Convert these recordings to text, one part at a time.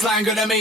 baseline gonna me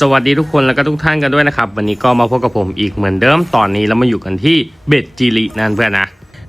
สวัสดีทุกคนแล้วก็ทุกท่านกันด้วยนะครับ วันนี้ก็มาพบกับผมอีกเหมือนเดิมตอนนี้แล้วมาอยู่กันที่เบ็ดจิรินั่นเพื่อนนะ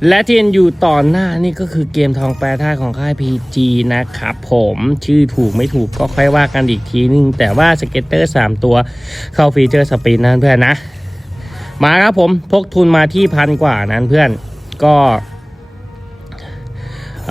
และที่อยู่ต่อหน้านี่ก็คือเกมทองแปรธาตุของค่ายพีจีนะครับผมชื่อถูกไม่ถูกก็ค่อยว่ากันอีกทีนึง แต่ว่าสเก็ตเตอร์ 3 ตัวเข้าฟีเจอร์สปีนนั่นเพื่อนนะ มาครับผมพกทุนมาที่พันกว่านั้นเพื่อนก็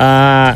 อ่า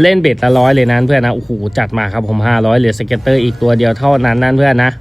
เล่นเบ็ดละร้อยเลยนั้นเพื่อนนะโอ้โหจัดมาครับผม500เหลือสเก็ตเตอร์อีกตัวเดียวเท่านั้นนั่นเพื่อนนะ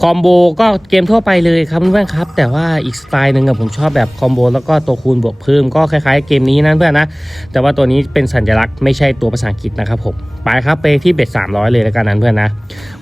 คอมโบก็เกมทั่วไปเลยครับเพื่อนครับ แต่ว่าอีกสไตล์หนึ่งอะผมชอบแบบคอมโบแล้วก็ตัวคูณบวกเพิ่มก็คล้ายๆเกมนี้นั่นเพื่อนนะ แต่ว่าตัวนี้เป็นสัญลักษณ์ไม่ใช่ตัวภาษาอังกฤษนะครับผมไปครับไปที่เบ็ด300 เลยแล้วกันนั้นเพื่อนนะ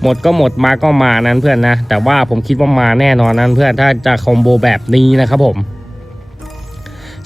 หมดก็หมดมาก็มานั้นเพื่อนนะ แต่ว่าผมคิดว่ามาแน่นอนนั้นเพื่อนถ้าจะคอมโบแบบนี้นะครับผม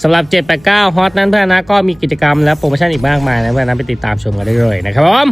สำหรับ 789 ฮอตนั้นเพื่อนนะก็มีกิจกรรมและโปรโมชั่นอีกมากมายนะเพื่อนนะไปติดตามชมกันได้เลยนะครับผม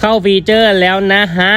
เข้าฟีเจอร์แล้วนะฮะ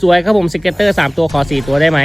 สวยๆครับผมสเก็ตเตอร์ 3 ตัวขอ 4 ตัวได้ไหม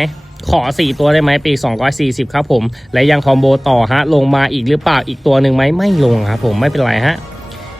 ขอ 4 ตัวได้ไหมปี 240 ครับผม และยังคอมโบต่อฮะ ลงมาอีกหรือเปล่าอีกตัวหนึ่งไหมไม่ลงครับผมไม่เป็นไรฮะ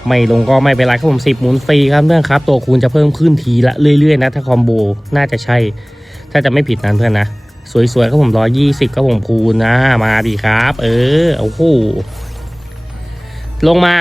ไม่ลงก็ไม่เป็นไรครับผม 10 หมุนฟรีครับเพื่อนครับ ตัวคูณจะเพิ่มขึ้นทีละเรื่อยๆนะ ถ้าคอมโบน่าจะใช่ ถ้าจะไม่ผิดนั้นเพื่อนนะ สวยๆครับผมร้อยยี่สิบครับผมคูณนะมาดีครับ เออโอ้โหลงมา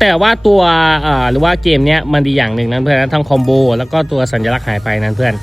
แต่ว่าตัวอ่าหรือว่าเกมเนี้ยมันดีอย่างหนึ่งนั้นเพื่อนนะทั้งคอมโบแล้วก็ตัวสัญลักษณ์หายไปนั้นเพื่อน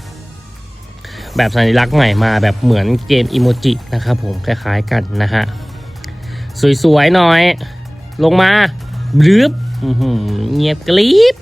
แบบสัญลักษณ์ใหม่มาแบบเหมือนเกมอิโมจินะครับผมคล้ายๆกันนะฮะสวยๆหน่อย ลงมาบรึบอื้อเงียบกริบ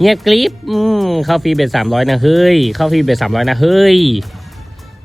เงียบกริบอืมเข้าฟรีเบ็ดสามร้อยนะเฮ้ยเข้าฟรีเบ็ดสามร้อยนะเฮ้ย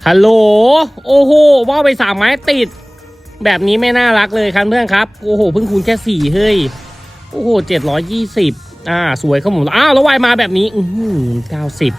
ฮัลโหล โอ้โหว่าวไปสามไม้ติด แบบนี้ไม่น่ารักเลยครับเพื่อนครับ โอ้โห เพิ่งคูณแค่สี่เฮ้ย โอ้โหเจ็ดร้อยยี่สิบอ่า สวยครับผม อ้าว แล้ววายมาแบบนี้ อืมเก้าสิบ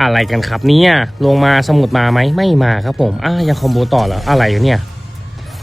อะไรกันครับเนี่ย ลงมาสมุดมาไหมไม่มาครับผมอ่ายังคอมโบต่อเหรอ อะไรอยู่เนี่ย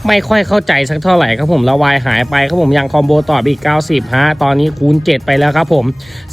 ไม่ค่อยเข้าใจสักเท่าไหร่ครับผมล้ววายหายไปครับผมยังคอมโบต่ออีก 90 ฮะ ตอนนี้คูณ 7 ไปแล้วครับผม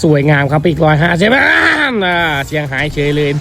สวยงามครับอีกร้อยห้าใช่ไหมอ่าเสียงหายเฉยเลย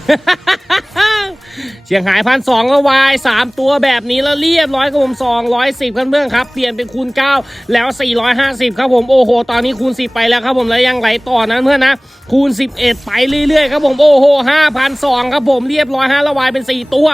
เสียงหายพันสองก็วายสามตัวแบบนี้แล้วเรียบร้อยครับผมสองร้อยสิบเพื่อนครับเปลี่ยนเป็นคูณเก้าแล้วสี่ร้อยห้าสิบครับผมโอ้โห ตอนนี้คูณสิบไปแล้วครับผมแล้วยังไหลต่อนั้นเพื่อนนะ คูณสิบเอ็ดไปเรื่อยๆครับผมโอ้โหห้าพันสองครับผมเรียบร้อยฮะละวายเป็นสี่ตัว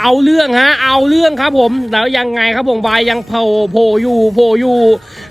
เอาเรื่องฮะเอาเรื่องครับผมแล้วยังไงครับผมวายยังโผล่โผล่อยู่โผล่อยู่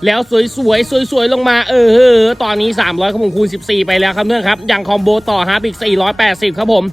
แล้วสวยๆสวยๆลงมาเออเออตอนนี้300ครับผมคูณ14ไปแล้วครับเพื่อนครับยังคอมโบต่อฮะอีก480ครับผม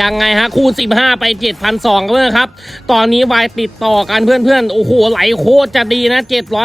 ยังไงฮะคูณ 15 ไป 7,200เพื่อนครับ ตอนนี้วายติดต่อกันเพื่อนๆ โอ้โห ไหลโคตรจะดีนะ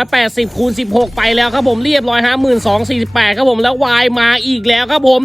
780 คูณ 16 ไปแล้วครับผมเรียบร้อยฮะ1248 ครับผมแล้ววายมาอีกแล้วครับผม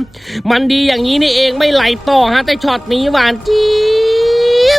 มันดีอย่างนี้นี่เองไม่ไหลต่อฮะแต่ช็อตนี้หวานเจี๊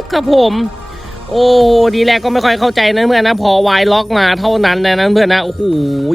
บครับผม โอ้ดีแรกก็ไม่ค่อยเข้าใจนะเพื่อนนะพอวายล็อกมาเท่านั้นนะนั้นเพื่อนนะโอ้โห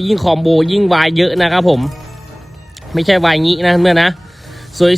ยิ่งคอมโบยิ่งวายเยอะนะครับผม ไม่ใช่วายงี้นะเพื่อนนะ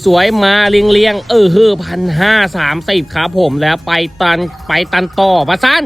สวยๆ มาเรียงๆ เออเฮ้อพันห้าสามสิบครับผมแล้วไปตันไปตันต่อมาสั้น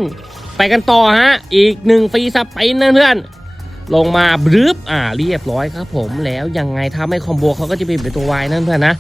ไปกันต่อฮะ อีกหนึ่งฟรีสไปนนเพื่อนลงมาบรึบอ่าเรียบร้อยครับผมแล้วยังไงถ้าไม่คอมโบเขาก็จะเป็นตัววายนั่นเพื่อนนะ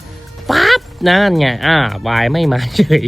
ปั๊บนั่นไงอ่าวายไม่มาเฉย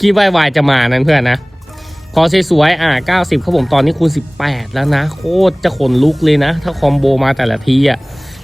คิดว่าวายจะมานั่นเพื่อนนะพอสวยๆอ่า90ครับผมตอนนี้คูณ18 แล้วนะ โคตรจะขนลุกเลยนะ ถ้าคอมโบมาแต่ละทีอะ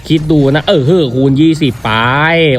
คิดดูนะ เออเฮ้อคูณ 20 ไป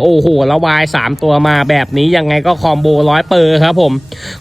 โอ้โห แล้ววาย3ตัวมาแบบนี้ยังไงก็คอมโบร้อยเปอร์ครับผม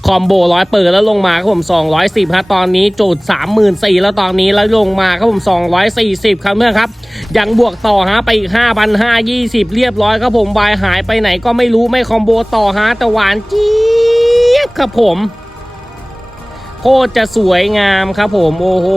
คอมโบร้อยเปอร์แล้วลงมาครับผม 210ฮะตอนนี้จุด34,000แล้วตอนนี้แล้วลงมาครับผม 240 ครับเพื่อนครับ ยังบวกต่อฮะไปอีก5,520 เรียบร้อยครับผมวายหายไปไหนก็ไม่รู้ไม่คอมโบต่อฮะแต่หวานเจี๊ยบครับผมโคตรจะสวยงามครับผม โอ้โห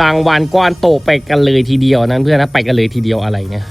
รางวัลก้อนโตไปกันเลยทีเดียวนั้นเพื่อนนะไปกันเลยทีเดียวอะไรเนี่ย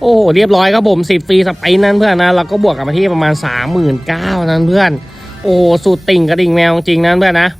โอ้โหเรียบร้อยครับผมสิบฟรีสไปนั้นเพื่อนนะเราก็บวกกันมาที่ประมาณสามหมื่นเก้านั้นเพื่อน โอ้สุดติ่งกระดิ่งแมวจริงนั้นเพื่อนนะ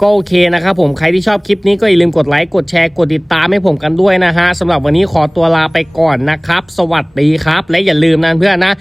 ก็โอเคนะครับผมใครที่ชอบคลิปนี้ก็อย่าลืมกดไลค์กดแชร์กดติดตามให้ผมกันด้วยนะฮะสำหรับวันนี้ขอตัวลาไปก่อนนะครับ สวัสดีครับ และอย่าลืมนะเพื่อนนะ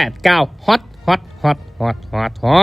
789ฮอตฮอตฮอตฮอตฮอตฮอ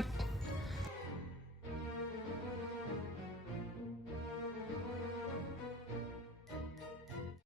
ต